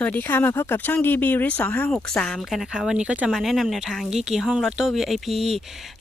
สวัสดีค่ะ มาพบกับช่อง DB r i s 2563 กันนะคะ วันนี้ก็จะมาแนะนำแนวทางยี่กี่ห้องลอตโต้ VIP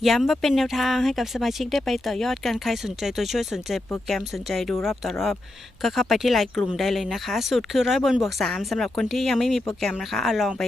ย้ำว่าเป็นแนวทางให้กับสมาชิกได้ไปต่อยอดกัน ใครสนใจตัวช่วยสนใจโปรแกรมสนใจดูรอบต่อรอบ ก็เข้าไปที่ไลน์กลุ่มได้เลยนะคะ สูตรคือร้อยบนบวก 3สำหรับคนที่ยังไม่มีโปรแกรมนะคะเอาลองไป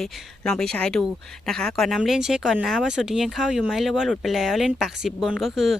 ลองไปใช้ดูนะคะ ก่อนนำเล่นเช็คก่อนนะว่าสูตรนี้ยังเข้าอยู่ไหมหรือว่าหลุดไปแล้วเล่นปัก 10 บนก็คือ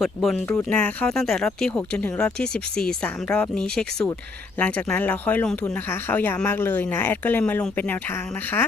กดบนรูดหน้าเข้าตั้งแต่รอบที่ 6 จนถึงรอบที่ 14 3 รอบนี้เช็คสูตร หลังจากนั้นเราค่อยลงทุนนะคะ เข้ายาวมากเลยนะแอดก็เลยมาลงเป็นแนวทางนะคะ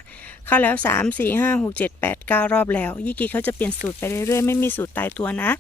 เข้าแล้ว 3 4 5 6 7 8 9 รอบแล้ว ยี่กีเขาจะเปลี่ยนสูตรไปเรื่อยๆ ไม่มีสูตรตายตัวนะ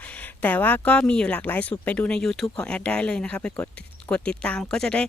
แต่ว่าก็มีอยู่หลากหลายสูตรไปดูใน YouTube ของแอดได้เลยนะคะ ไปกดกดติดตามก็จะได้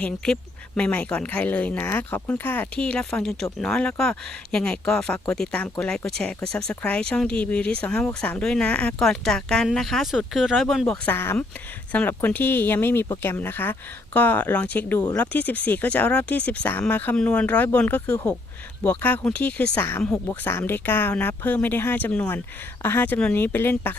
เห็นคลิปใหม่ๆก่อนใครเลยนะ ขอบคุณค่ะที่รับฟังจนจบเนาะแล้วก็ยังไงก็ฝากกดติดตามกดไลค์กดแชร์กด Subscribe ช่อง d b r 2563ด้วยนะอะก่อนจากกันนะคะ สูตรคือร้อยบนบวก3สำหรับคนที่ยังไม่มีโปรแกรมนะคะ ก็ลองเช็คดูรอบที่ 14 ก็จะเอารอบที่ 13 มาคำนวณร้อยบนก็คือ 6 บวกค่าคงที่คือ 3 6บวก3ได้9นะเพิ่มไม่ได้ 5จำนวนเอา5จำนวนนี้ไปเล่นปัก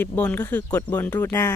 10 บนก็คือกดบนรูดหน้า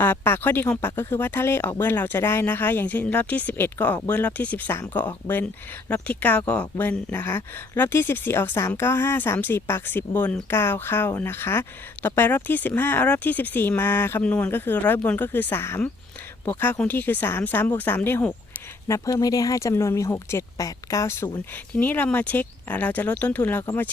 อ่าปากข้อดีของปากก็คือว่าถ้าเลขออกเบิ้ลเราจะได้นะคะ อย่างเช่นรอบที่ 11 ก็ออกเบิ้ลรอบที่ 13 ก็ออกเบิ้ลรอบที่ 9 ก็ออกเบิ้ลนะคะ รอบที่ 14 ออก 3 9 5 3 4 ปาก 10 บน 9 เข้านะคะ ต่อไปรอบที่ 15 เอารอบที่ 14 มาคำนวณก็คือร้อยบนก็คือ 3 บวกค่าคงที่คือ 3 3บวก3ได้ 6 นับเพิ่มให้ได้ 5จำนวนมี 6 7 8 9 0 ทีนี้เรามาเช็ค เราจะลดต้นทุนเราก็มาเ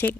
ช็ค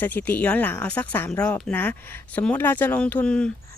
สถิติย้อนหลังเอาสัก 3 รอบนะ สมมุติเราจะลงทุน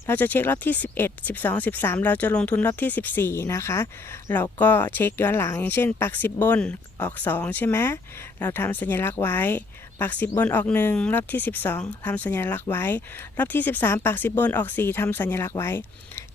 เราจะเช็ครอบที่ 11 12 13 เราจะลงทุนรอบที่ 14 นะคะ เราก็เช็คย้อนหลังอย่างเช่น ปัก 10 บนออก 2 ใช่ไหมเราทำสัญลักษณ์ไว้ ปัก 10 บนออก 1 รอบที่ 12ทำสัญลักษณ์ไว้ รอบที่ 13 ปัก 10 บนออก 4ทำสัญลักษณ์ไว้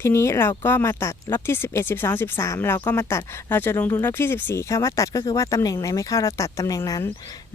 ทีนี้เราก็มาตัด รอบที่ 11 12 13 เราก็มาตัด เราจะลงทุนรอบที่ 14คำว่าตัดก็คือว่าตำแหน่งไหนไม่เข้าเราตัดตำแหน่งนั้น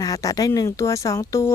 นะคะตัดได้ 1 ตัว 2 ตัว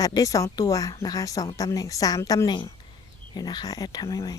ตัดได้ 2 ตัวนะคะ2ตำแหน่ง 3ตำแหน่งเดี๋ยวนะคะแอดทำให้ใหม่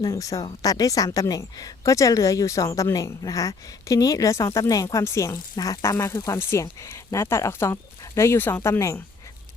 หนึ่งสองตัดได้ 3 ตำแหน่ง ก็จะเหลืออยู่ 2 ตำแหน่งนะคะ ทีนี้เหลือ 2 ตำแหน่งความเสี่ยงนะคะ ตามมาคือความเสี่ยงนะ ตัดออก2เหลืออยู่ 2 ตำแหน่ง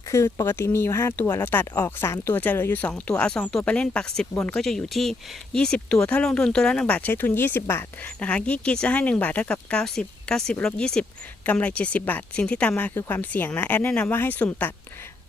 คือปกติมีอยู่ 5 ตัว เราตัดออก 3 ตัวจะเหลืออยู่ 2 ตัว เอา 2 ตัวไปเล่นปัก 10 บนก็จะอยู่ที่ 20 ตัว ถ้าลงทุนตัวละ1บาทใช้ทุน 20 บาทนะคะยี่กิจจะให้ 1 บาทเท่ากับ 90 90ลบ20กำไร 70 บาท สิ่งที่ตามมาคือความเสี่ยงนะ แอดแนะนำว่าให้สุ่มตัด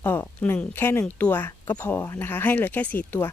ออก 1 แค่ 1 ตัวก็พอนะคะ ให้เหลือแค่ 4 ตัว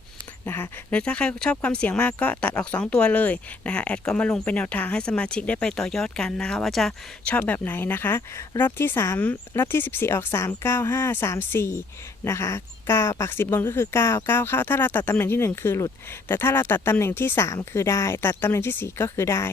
นะคะ หรือถ้าใครชอบความเสี่ยงมากก็ตัดออก 2 ตัวเลยนะคะ แอดก็มาลงเป็นแนวทางให้สมาชิกได้ไปต่อยอดกันนะคะ ว่าจะชอบแบบไหนนะคะ รอบที่ 3 รอบที่ 14 ออก 3 9 5 3 4นะคะ9ปัก10บนก็คือ 9 9 เข้า ถ้าเราตัดตำแหน่งที่ 1 คือหลุด แต่ถ้าเราตัดตำแหน่งที่ 3 คือได้ ตัดตำแหน่งที่ 4 ก็คือได้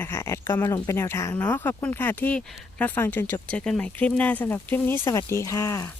นะคะ แอดก็มาลงเป็นแนวทางเนาะ ขอบคุณค่ะที่รับฟังจนจบ เจอกันใหม่คลิปหน้าสำหรับคลิปนี้ สวัสดีค่ะ